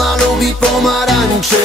Ona lubi pomarańcze.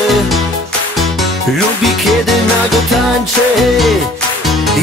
Lubi kiedy nago tańczę.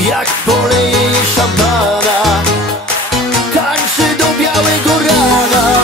Jak poleje jej szampana Tańczy do białego rana.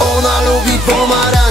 Ona lubi pomarańcze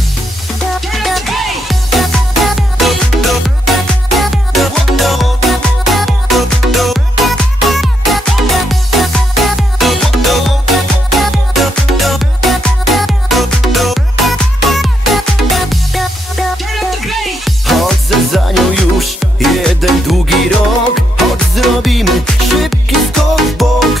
Za nią już jeden długi rok. Choć zrobimy szybki skok w bok.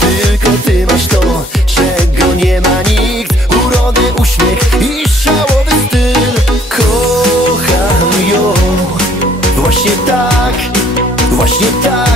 Tylko ty masz to, czego nie ma nikt. Urodę, uśmiech i szałowy styl. Kocham ją. Właśnie tak, właśnie tak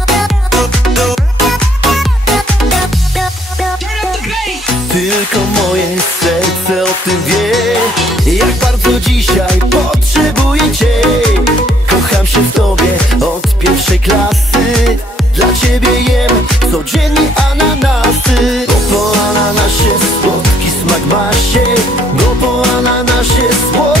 ciebie jem. Codziennie ananasy. Bo po ananasie słodki smak ma się. Bo po ananasie słodki